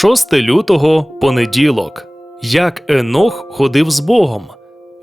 6 лютого понеділок. Як Енох ходив з Богом.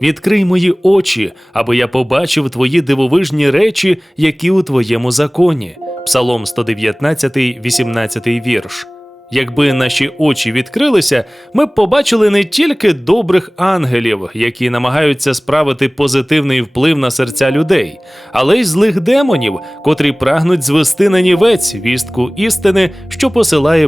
Відкрий мої очі, аби я побачив твої дивовижні речі, які у твоєму законі. Псалом 119, 18 вірш. Якби наші очі відкрилися, ми б побачили не тільки добрих ангелів, які намагаються справити позитивний вплив на серця людей, але й злих демонів, котрі прагнуть звести на нівець вістку істини, що посилає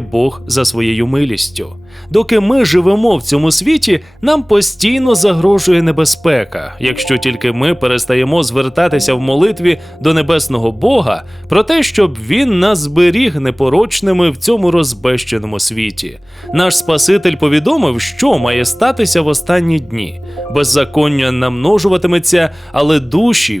Бог за своєю милістю. Доки ми живемо в цьому світі, нам постійно загрожує небезпека, якщо тільки ми перестаємо звертатися в молитві до небесного Бога про те, щоб він нас зберіг непорочними в цьому розбещеному світі. Наш Спаситель повідомив, що має статися в останні дні. Беззаконня намножуватиметься, але душі,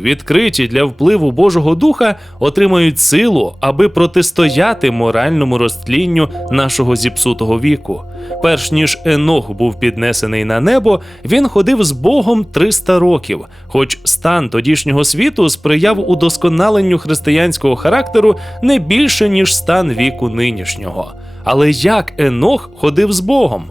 відкриті для впливу Божого Духа, отримають силу, аби протистояти моральному розтлінню нашого зіпсутого віку. Перш ніж Енох був піднесений на небо, він ходив з Богом 300 років, хоч стан тодішнього світу сприяв удосконаленню християнського характеру не більше, ніж стан віку нинішнього. Але як Енох ходив з Богом?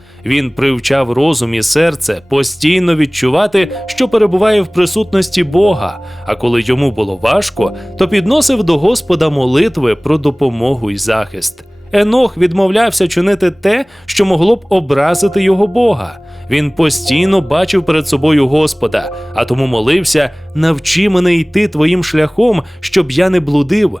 Він привчав розум і серце постійно відчувати, що перебуває в присутності Бога. А коли йому було важко, то підносив до Господа молитви про допомогу й захист. Енох відмовлявся чинити те, що могло б образити його Бога. Він постійно бачив перед собою Господа, а тому молився: навчи мене йти твоїм шляхом, щоб я не блудив.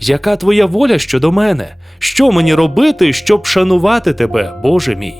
Яка твоя воля щодо мене? Що мені робити, щоб шанувати тебе, Боже мій?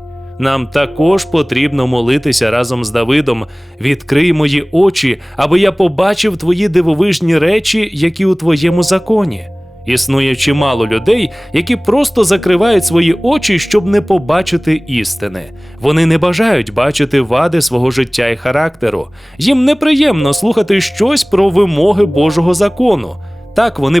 Нам також потрібно молитися разом з Давидом. Відкрий мої очі, аби я побачив твої дивовижні речі, які у твоєму законі. Існує чимало людей, які просто закривають свої очі, щоб не побачити істини. Вони не бажають бачити вади свого життя і характеру. Їм неприємно слухати щось про вимоги Божого закону. Так вони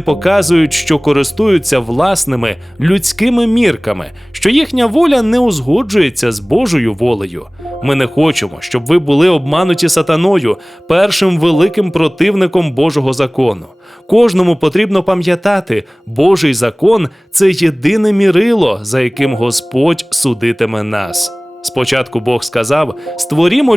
показують, що користуються власними людськими мірками, що їхня воля не узгоджується з Божою волею. Ми не хочемо, щоб ви були обмануті сатаною, першим великим противником Божого закону. Кожному потрібно пам'ятати, Божий закон це єдине мірило, за яким Господь судитиме нас. Спочатку Бог сказав: створімо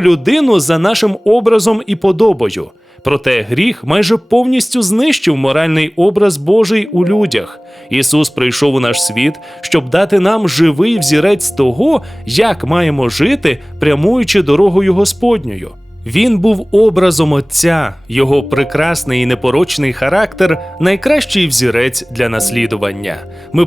людину за нашим образом і подобою. Проте гріх майже повністю знищив моральний образ Божий у людях. Ісус прийшов у наш світ, щоб дати нам живий взірець того, як маємо жити, прямуючи дорогою Господньою. Він був образом Отця, його прекрасний і непорочний характер найкращий взірець для наслідування. Ми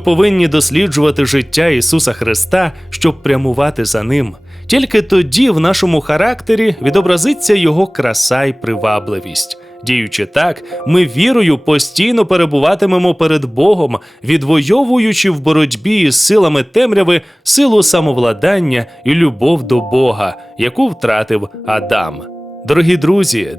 повинні досліджувати життя Ісуса Христа, щоб прямувати за ним. Тільки тоді в нашому характері відобразиться його краса й привабливість. Діючи так, ми вірою постійно перебуватимемо перед Богом, відвоюючи в боротьбі із силами темряви силу самовладання і любов до Бога, яку втратив Адам. Дорогі друзі,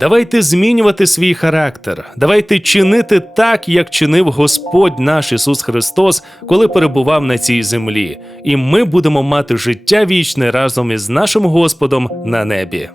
давайте змінювати свій характер, давайте чинити так, як чинив Господь наш Ісус Христос, коли перебував на цій землі, і ми будемо мати життя вічне разом із нашим Господом на небі.